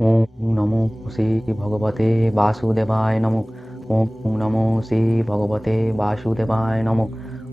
ওম নমো শ্রী ভগবতে বাসুদেবায় নমো ওম নমো শ্রী ভগবতে বাসুদেবায় নমো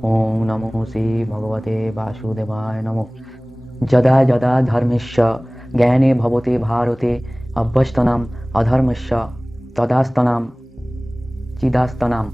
ওম নমো শ্রী ভগবতে বাসুদেবায় নমো যদা যদা ধর্মস্য জ্ঞানে ভবতে ভারতে অভ্যস্তনাম অধর্মস্য তদাস্তনাম চিদাস্তনাম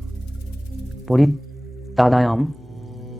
পরিত্তাদায়াম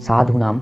সাধুনাম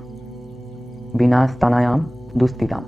বিনাস্তানায়াম দুস্থিতাম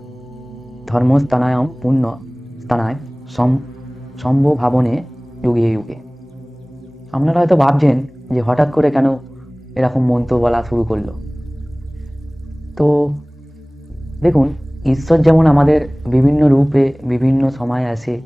পুণ্য স্থানায় সম সম্ভভাবনে যুগে যুগে আপনারা হয়তো ভাবছেন যে হঠাৎ করে কেন এরকম মন্ত্র বলা শুরু করল। তো দেখুন, ঈশ্বর যেমন আমাদের বিভিন্ন রূপে বিভিন্ন সময় আসে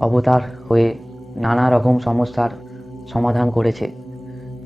অবতার হয়ে নানা রকম সমস্যার সমাধান করেছে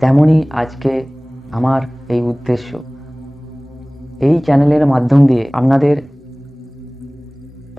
তেমনই আজকে আমার এই উদ্দেশ্য। এই চ্যানেলের মাধ্যম দিয়ে আপনাদের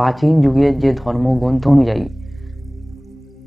প্রাচীন যুগের যে ধর্মগ্রন্থ অনুযায়ী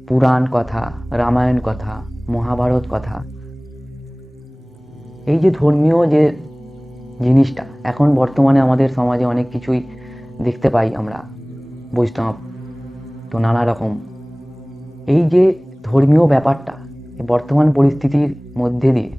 পুরাণ কথা, রামায়ণ কথা, মহাভারত কথা, এই যে ধর্মীয় যে জিনিসটা, এখন বর্তমানে আমাদের সমাজে অনেক কিছুই দেখতে পাই আমরা, বৈষ্ণব তো নানা রকম। এই যে ধর্মীয় ব্যাপারটা বর্তমান পরিস্থিতির মধ্যে দিয়ে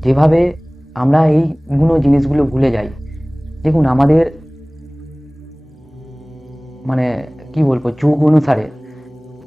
যেভাবে আমরা এইগুলো জিনিসগুলো ভুলে যাই। দেখুন, আমাদের মানে কি বলব, যুগ অনুসারে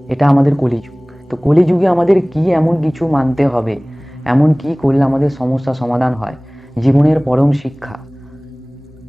এটা আমাদের কলিযুগ। তো কলিযুগে আমাদের কি এমন কিছু মানতে হবে, এমন কি করলে আমাদের সমস্যা সমাধান হয়? জীবনের পরম শিক্ষা,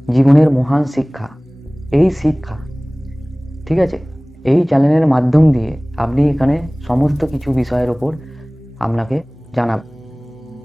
জীবনের মহান শিক্ষা, এই শিক্ষা, ঠিক আছে? এই চ্যানেলের মাধ্যম দিয়ে আপনি এখানে সমস্ত কিছু বিষয়ের ওপর আপনাকে জানাব।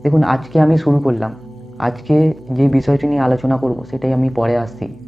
দেখুন, আজকে আমি শুরু করলাম। আজকে যে বিষয়টি নিয়ে আলোচনা করব, সেটাই আমি পরে আসছি।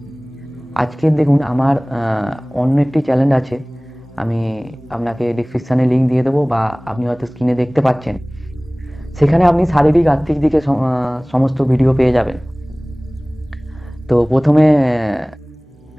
আজকে দেখুন আমার অন্য একটি চ্যানেল আছে। আমি আপনাকে ডিসক্রিপশানে লিঙ্ক দিয়ে দেবো বা আপনি হয়তো স্ক্রিনে দেখতে পাচ্ছেন। সেখানে আপনি শারীরিক আর্থিক দিকে সমস্ত ভিডিও পেয়ে যাবেন। তো প্রথমে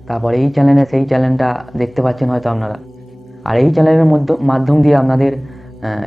তারপর এই চ্যানেলে সেই চ্যানেলটা দেখতে পাচ্ছেন হয়তো আপনারা। আর এই চ্যানেলের মধ্য মাধ্যম দিয়ে আপনাদের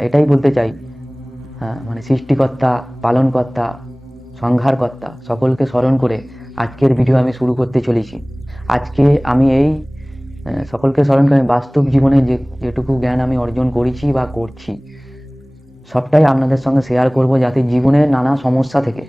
এটাই বলতে চাই হ্যাঁ, মানে সৃষ্টিকর্তা পালনকর্তা সংহারকর্তা সকলকে স্মরণ করে আজকের ভিডিও আমি শুরু করতে চলেছি। আজকে আমি এই সকলকে স্মরণ করে বাস্তব জীবনে যে, যেটুকু জ্ঞান আমি অর্জন করেছি বা করছি, সবটাই আপনাদের সঙ্গে শেয়ার করব যাতে জীবনের নানা সমস্যা থেকে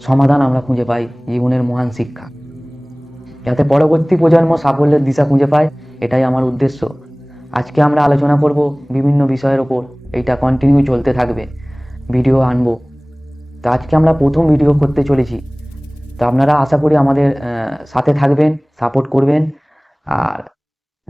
সমাধান আমরা খুঁজে পাই জীবনের মহান শিক্ষা। যাতে পরবর্তী প্রজন্ম সাফল্যের দিশা খুঁজে পায়, এটাই আমার উদ্দেশ্য। আজকে আমরা আলোচনা করব বিভিন্ন বিষয়ের ওপর, এইটা কন্টিনিউ চলতে থাকবে ভিডিও আনব। তো আজকে আমরা প্রথম ভিডিও করতে চলেছি তো আপনারা আশা করি আমাদের সাথে থাকবেন সাপোর্ট করবেন। আর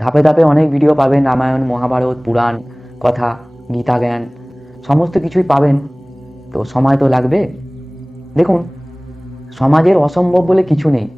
ধাপে ধাপে অনেক ভিডিও পাবেন, রামায়ণ, মহাভারত, পুরাণ, কথা, গীতা, জ্ঞান, সমস্ত কিছুই পাবেন। তো সময় তো লাগবে। দেখুন, সমাজের অসম্ভব বলে কিছু নেই।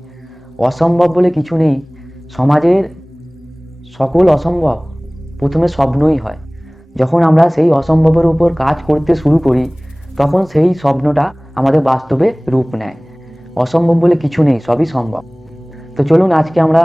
অসম্ভব বলে কিছু নেই। সমাজের সকল অসম্ভব প্রথমে স্বপ্নই হয়। যখন আমরা সেই অসম্ভবের উপর কাজ করতে শুরু করি, তখন সেই স্বপ্নটা আমাদের বাস্তবে রূপ নেয়। অসম্ভব বলে কিছু নেই, সবই সম্ভব। তো চলুন আজকে আমরা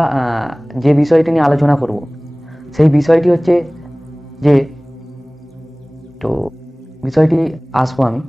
যে বিষয়টি নিয়ে আলোচনা করব, সেই বিষয়টি হচ্ছে যে, তো বিষয়টি আসব আমি।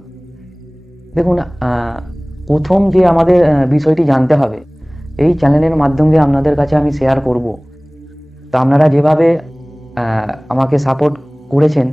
দেখুন প্রথম যে আমাদের বিষয়টি জানতে হবে, এই চ্যানেলের মাধ্যম দিয়ে আপনাদের কাছে আমি শেয়ার করব। তো আপনারা যেভাবে আমাকে সাপোর্ট করেছেন,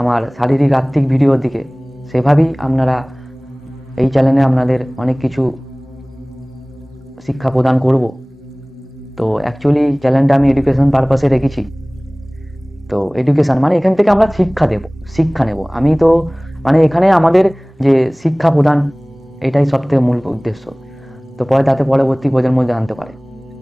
আমার শারীরিক, আর্থিক ভিডিওর দিকে, সেভাবেই আপনারা এই চ্যানেলে আপনাদের অনেক কিছু শিক্ষা প্রদান করব। তো অ্যাকচুয়ালি চ্যানেলটা আমি এডুকেশন পারপাসে রেখেছি। তো এডুকেশন মানে এখান থেকে আমরা শিক্ষা দেব, শিক্ষা নেব। আমি তো মানে এখানে আমাদের যে শিক্ষা প্রদান, এটাই সব থেকে মূল উদ্দেশ্য। তো পরে তাতে পরবর্তী প্রজন্ম জানতে পারে।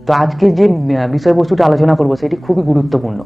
তো আজকে যে বিষয়বস্তুটা আলোচনা করব, সেটি খুবই গুরুত্বপূর্ণ।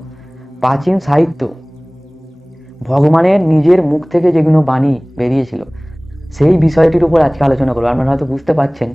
প্রাচীন সাহিত্য ভগবানের নিজের মুখ থেকে যেগুলো বাণী বেরিয়েছিল সেই বিষয়টির উপর আজকে আলোচনা করব। আপনারা হয়তো বুঝতে পারছেন।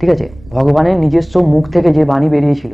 ঠিক আছে? ভগবানের নিজস্ব মুখ থেকে যে বাণী বেরিয়েছিল,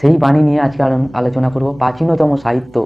সেই বাণী নিয়ে আজকে আলোচনা করব। প্রাচীনতম সাহিত্য,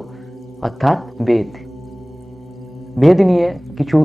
অর্থাৎ বেদ। বেদ নিয়ে কিছু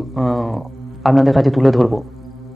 আপনাদের কাছে তুলে ধরবো।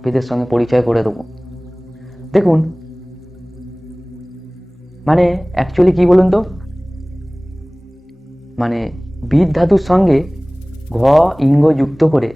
বেদের সঙ্গে পরিচয় করে দেবো। দেখুন মানে অ্যাকচুয়ালি কি বলুন তো? মানে বিদ ধাতুর সঙ্গে ঘ, ইঙ্গ যুক্ত করে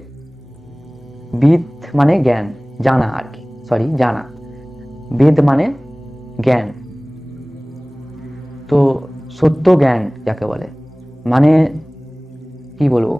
বিদ মানে জ্ঞান, জানা আর কি। সরি জানা। বেদ মানে জ্ঞান। তো সত্য জ্ঞান যাকে বলে মানে কি বলব?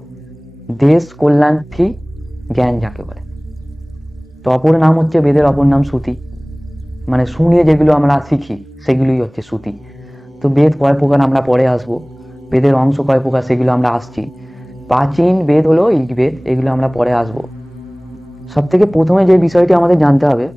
দেশ কল্যাণথী জ্ঞান যাকে বলে। তো অপর নাম হচ্ছে বেদের, অপর নাম শ্রুতি। মানে শুনে যেগুলো আমরা শিখি, সেগুলোই হচ্ছে শ্রুতি। তো বেদ কয় প্রকার আমরা পরে আসব। বেদের অংশ কয় প্রকার সেগুলো আমরা আসছি। প্রাচীন বেদ হলো ঋগ্বেদ, এগুলো আমরা পরে আসব। সব থেকে প্রথমে যে বিষয়টি আমাদের জানতে হবে,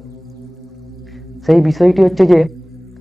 সেই বিষয়টি হচ্ছে যে,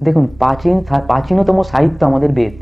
দেখুন, প্রাচীন প্রাচীনতম সাহিত্য আমাদের বেদ।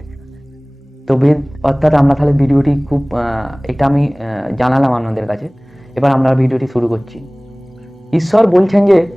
তো বেদ, অর্থাৎ আমরা তাহলে ভিডিওটি খুব এটা আমি জানালাম আপনাদের কাছে। এবার আমরা ভিডিওটি শুরু করছি। ঈশ্বর বলছেন যে,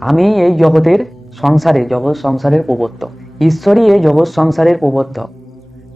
আমি এই জগতের সংসারে, জগৎ সংসারের প্রবর্তক। ঈশ্বরই এই জগৎ সংসারের প্রবর্তক।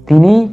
তিনি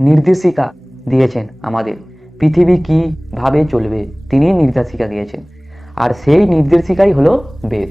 নির্দেশিকা দিয়েছেন আমাদের। পৃথিবী কীভাবে চলবে তিনি নির্দেশিকা দিয়েছেন। আর সেই নির্দেশিকাই হলো বেদ।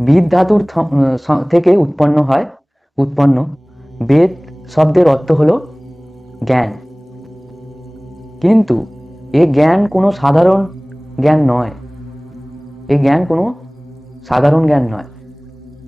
বিদ ধাতুর থেকে উৎপন্ন হয়, উৎপন্ন। বেদ শব্দের অর্থ হলো জ্ঞান। কিন্তু এ জ্ঞান কোনো সাধারণ জ্ঞান নয়। এই জ্ঞান কোনো সাধারণ জ্ঞান নয়।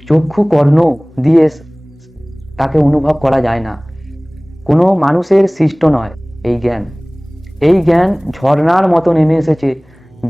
চক্ষু কর্ণ দিয়ে তাকে অনুভব করা যায় না। কোনো মানুষের সৃষ্ট নয় এই জ্ঞান। এই জ্ঞান ঝর্ণার মতো নেমে এসেছে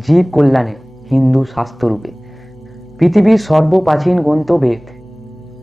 জীব কল্যাণে, হিন্দু শাস্ত্ররূপে পৃথিবীর সর্বপ্রাচীন বেদ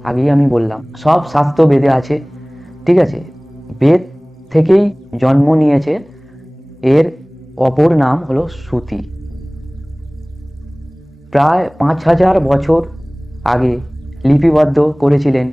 আগেই আমি বললাম, সব শাস্ত্র বেদে আছে, ঠিক আছে? বেদ থেকেই জন্ম নিয়েছে, এর অপর নাম হলো শ্রুতি। প্রায় পাঁচ হাজার বছর আগে লিপিবদ্ধ করেছিলেন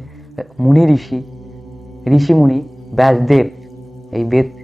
মুনি ঋষি, ঋষিমুনি ব্যাসদেব। এই বেদ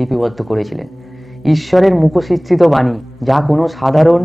লিপিবদ্ধ করেছিলেন। ঈশ্বরের মুখসৃষ্টিত বাণী, যা কোনো সাধারণ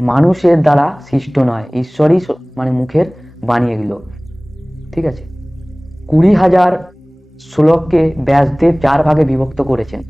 মানুষের দ্বারা সৃষ্ট নয়, ঈশ্বরই মানে মুখের বাণী এগুলো। ঠিক আছে? কুড়ি হাজার শ্লোককে ব্যাসদেব চার ভাগে বিভক্ত করেছেন।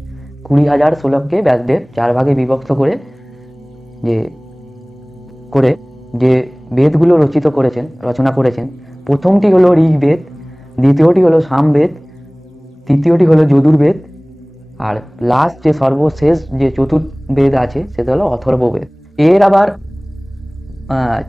কুড়ি হাজার শ্লোককে ব্যাসদেব চার ভাগে বিভক্ত করে যে করে যে বেদগুলো রচিত করেছেন, রচনা করেছেন। প্রথমটি হলো ঋগ্বেদ, দ্বিতীয়টি হলো সামবেদ, তৃতীয়টি হলো যদুর্বেদ আর লাস্ট যে সর্বশেষ যে চতুর্বেদ আছে, সেটা হলো অথর্ববেদ। এর আবার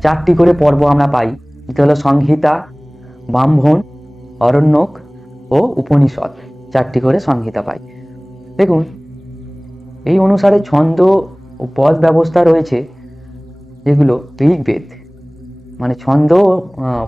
চারটি করে পর্ব আমরা পাই। যেটা হলো সংহিতা, ব্রাহ্মণ, অরণ্যক ও উপনিষদ। চারটি করে সংহিতা পাই। দেখুন, এই অনুসারে ছন্দ ও পদ ব্যবস্থা রয়েছে, যেগুলো ঋগ্বেদ। মানে ছন্দ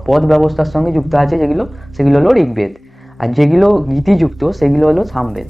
পদ ব্যবস্থার সঙ্গে যুক্ত আছে যেগুলো, সেগুলো হলো ঋগ্বেদ। আর যেগুলো গীতিযুক্ত, সেগুলো হলো সামবেদ।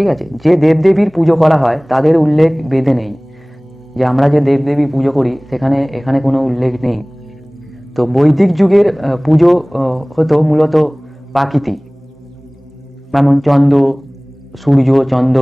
ঠিক আছে? যে দেবদেবীর পুজো করা হয়, তাদের উল্লেখ বেদে নেই। যে আমরা যে দেবদেবী পুজো করি, সেখানে, এখানে কোনো উল্লেখ নেই। তো বৈদিক যুগের পুজো হতো মূলত প্রাকৃতিক যেমন চন্দ্র, সূর্য, চন্দ্র,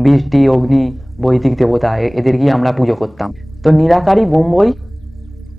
বৃষ্টি, অগ্নি, বৈদিক দেবতা এদেরকেই আমরা পুজো করতাম। তো নিরাকারী বোম্বই,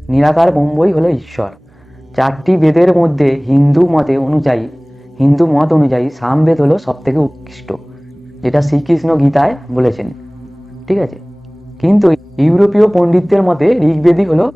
নিরাকার বোম্বই হলো ঈশ্বর। চারটি বেদের মধ্যে হিন্দু মতে অনুযায়ী, হিন্দু মত অনুযায়ী সামবেদ হলো সব থেকে উৎকৃষ্ট। যেটা শ্রীকৃষ্ণ গীতায় বলেছেন। ঠিক আছে? কিন্তু ইউরোপীয় পণ্ডিতদের মতে ঋগ্বেদই হলো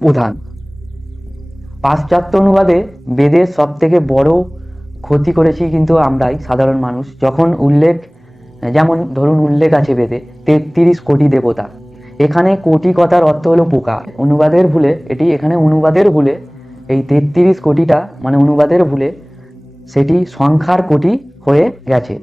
প্রধান। পাশ্চাত্য অনুবাদে বেদের সব থেকে বড় ক্ষতি করেছি কিন্তু আমরাই সাধারণ মানুষ। যখন উল্লেখ, যেমন ধরুন উল্লেখ আছে বেদে, তেত্রিশ কোটি দেবতা। এখানে কোটি কথার অর্থ হলো পোকা। অনুবাদের ভুলে, এটি এখানে অনুবাদের ভুলে, এই তেত্রিশ কোটিটা মানে অনুবাদের ভুলে, সেটি সংখ্যার কোটি হয়ে গেছে।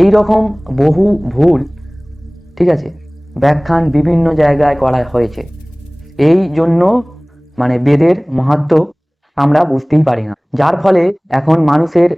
এই রকম বহু ভুল, ঠিক আছে, ব্যাখ্যান বিভিন্ন জায়গায় করা হয়েছে। এই জন্য মানে বেদের মাহাত্ম আমরা বুঝতেই পারি না। যার ফলে এখন মানুষের,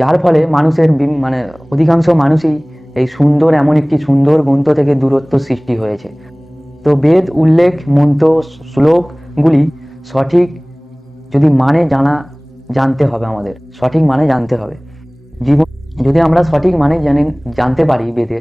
যার ফলে মানুষের মানে অধিকাংশ মানুষই এই সুন্দর, এমন একটি সুন্দর গ্রন্থ থেকে দূরত্ব সৃষ্টি হয়েছে। তো বেদ, উল্লেখ, মন্ত্র, শ্লোকগুলি সঠিক যদি মানে জানা, জানতে হবে আমাদের, সঠিক মানে জানতে হবে। জীবন যদি আমরা সঠিক মানে জানেন জানতে পারি বেদের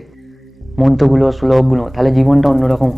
মন্ত্রগুলো, শ্লোকগুলো, তাহলে জীবনটা অন্যরকম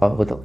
হতো।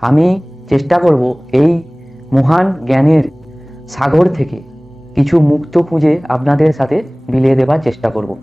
আমি চেষ্টা করব এই মহান জ্ঞানের সাগর থেকে কিছু মুক্ত খুঁজে আপনাদের সাথে বিলিয়ে দেবার চেষ্টা করব।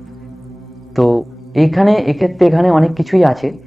তো এখানে, এক্ষেত্রে এখানে অনেক কিছুই আছে।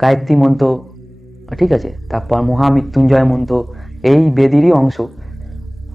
গায়ত্রী মন্ত্র, ঠিক আছে? তারপর মহামৃত্যুঞ্জয় মন্ত্র, এই বেদেরই অংশ,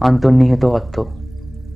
অন্তর্নিহিত অর্থ।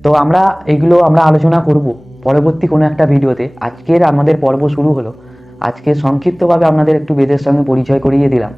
তো আমরা এগুলো আমরা আলোচনা করব। পরবর্তী কোনো একটা ভিডিওতে আজকের আমাদের পর্ব শুরু হলো। আজকে সংক্ষিপ্তভাবে আপনাদের একটু বেদের সঙ্গে পরিচয় করিয়ে দিলাম।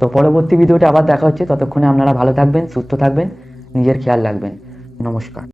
তো পরবর্তী ভিডিওটা আবার দেখা হচ্ছে। ততক্ষণে আপনারা ভালো থাকবেন, সুস্থ থাকবেন, নিজের খেয়াল রাখবেন। নমস্কার।